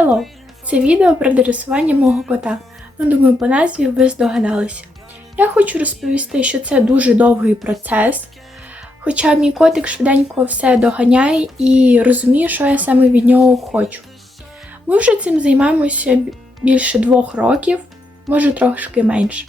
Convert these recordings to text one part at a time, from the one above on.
Hello! Це відео про дресування мого кота. Ну, думаю, по назві ви здогадалися. Я хочу розповісти, що це дуже довгий процес. Хоча мій котик швиденько все доганяє і розуміє, що я саме від нього хочу. Ми вже цим займаємося більше двох років, може трошки менше.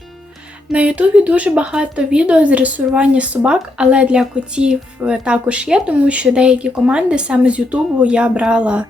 На Ютубі дуже багато відео з дресування собак, але для котів е, також є, тому що деякі команди саме з Ютубу я брала,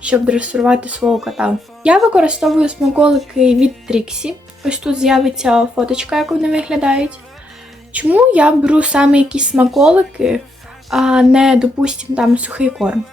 щоб дресувати свого кота. Я використовую смаколики від Тріксі. Ось тут з'явиться фоточка, як вони виглядають. Чому я беру саме якісь смаколики, а не, допустим, там сухий корм?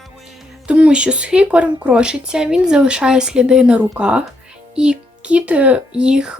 Тому що сухий корм крошиться, він залишає сліди на руках, і кіт е, їх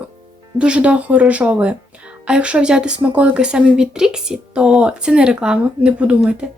дуже довго розжовує. А якщо взяти смаколики саме від Тріксі, то це не реклама, не подумайте.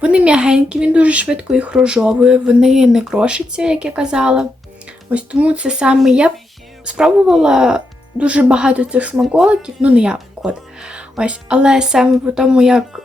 Вони м'ягенькі, він дуже швидко їх розжовує, вони не крошаться, як я казала. Ось тому це саме я спробувала дуже багато цих смаколиків, ну не я, кот. Ось, але саме по тому, як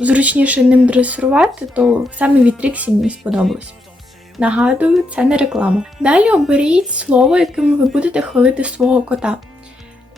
зручніше ним дресувати, то саме від Тріксі мені сподобалось. Нагадую, це не реклама. Далі оберіть слово, яким ви будете хвалити свого кота.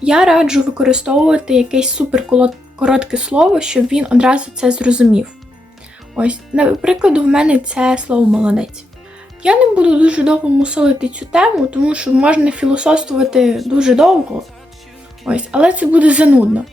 Я раджу використовувати якесь супер коротке слово, щоб він одразу це зрозумів. Ось, наприклад, в мене це слово молодець. Я не буду дуже довго мусолити цю тему, тому що можна філософствувати дуже довго. Ось, але це буде занудно.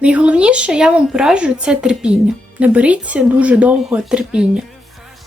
Найголовніше, я вам пораджу це терпіння. Наберіться дуже довго терпіння.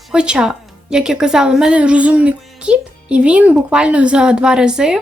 Хоча, як я казала, в мене розумний кіт, і він буквально за два рази,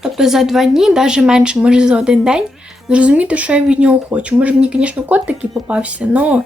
тобто за два дні, навіть менше, може за один день, зрозуміти, що я від нього хочу. Може, мені, звісно, кот такий попався, але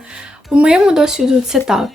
по моєму досвіду це так.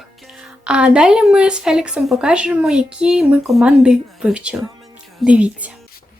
А далі ми з Феліксом покажемо, які ми команди вивчили. Дивіться.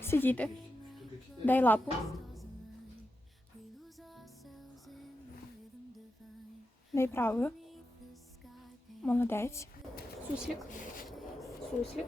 Сидіти. Дай лапу. Дай правою. Молодець. Суслік. Суслік.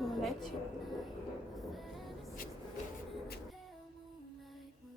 Молодець.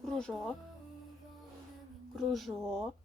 Кружок. Кружок.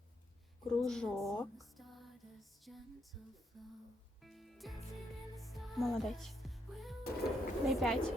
Кружок. Молодець. Дай п'ять.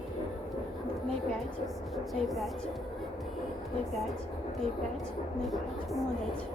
Дай п'ять. Дай п'ять. Дай п'ять. Дай п'ять. Дай п'ять. Молодець.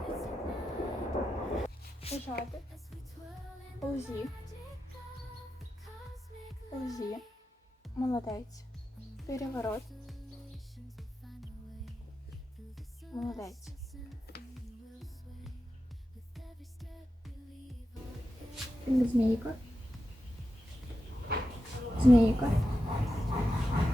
Лежати. Ползі. Ползі. Молодець. Переворот. Молодець. Змійка. Змійка.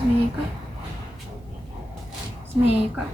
Змійка. Змійка.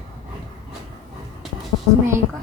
Змійка.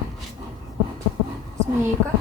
Змійка.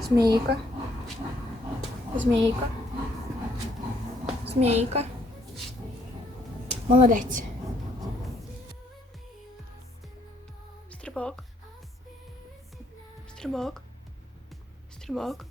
Змійка. Змійка. Змійка. Молодець. Стрибок. Стрибок. Стрибок.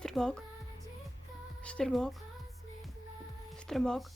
Стрибок. Стрибок. Стрибок.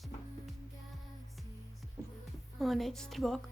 Молодець, стрибок.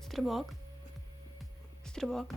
Стрибок. Стрибок.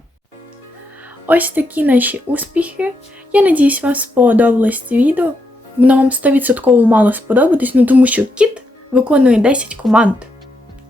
Ось такі наші успіхи. Я надіюсь, вам сподобалось це відео. Воно вам 100% мало сподобатись, ну тому що кіт виконує 10 команд.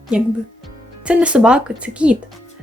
Якби. Це не собака, це кіт.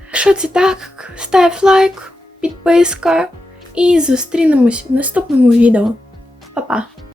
Якщо це так, став лайк, підписка і зустрінемось в наступному відео. Па-па!